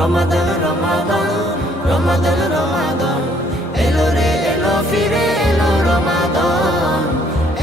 রমাদান রমাদান রমাদান রমাদান এলো রে এলো ফিরে এলো রমাদান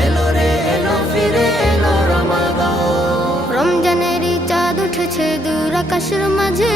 এলো রে এলো ফিরে এলো রমাদান রমজানের চাঁদ উঠেছে দূর আকাশের মাঝে।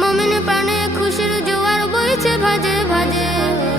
মমিন প্রাণে খুশির জোয়ার বইছে ভাজে ভাজে।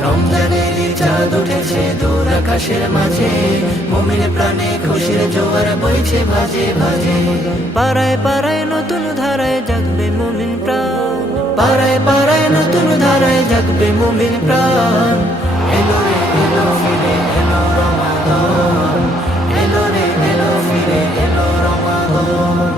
রমজানের চাঁদ উঠেছে দূর আকাশের মাঝে। মুমিন প্রাণে খুশির জোয়ার বইছে ভাজে ভাজে। পাড়ায় পাড়ায় নতুন ধারায় জাগবে মুমিন প্রাণ। পাড়ায় পাড়ায় নতুন ধারায় জাগবে মুমিন প্রাণ। এলো রে, এলো ফিরে, এলো রমাদান। এলো রে, এলো ফিরে, এলো রমাদান।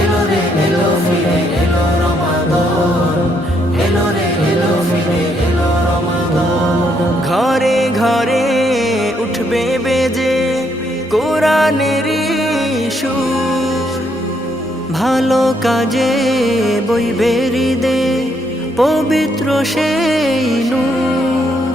এলো রে, এলো ফিরে, এলো রমাদান। এলো রে, এলো ফিরে, এলো রমাদান। ঘরে ঘরে উঠবে বেজে কোরআনের সুর ভালো কাজে বইবে হৃদে পবিত্র সেই নূর।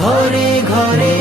ঘরে ঘরে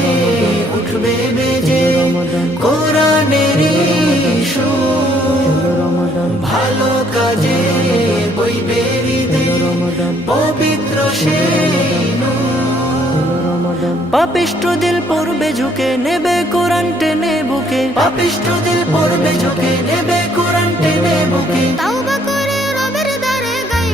উঠবে বেজে কোরআনের ভালো কাজে বইবে হৃদে পবিত্র সেই নু পাপিষ্ট দিল পড়বে ঝুঁকে, নেবে কোরআন টেনে বুকে। পাপিষ্ট দিল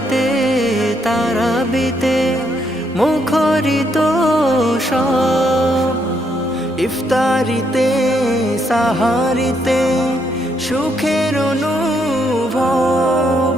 রাতে, তারা বিতে মুখরিত ইফতারিতে, সাহারিতে সুখের অনুভব।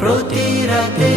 প্রতি রাতে,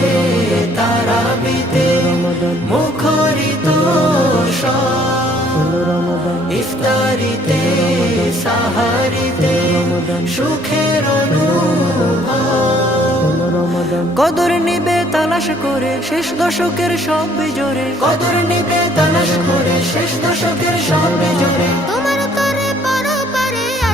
তারা বিতে মুখরিত ইফতারিতে, সাহারিতে সুখের কদর নিবে তালাশ করে শেষ দশকের সব বিজোরে কদর নিবে তালাশ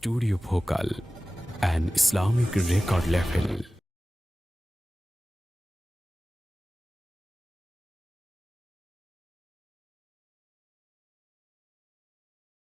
Studio Bhokal, an Islamic record label.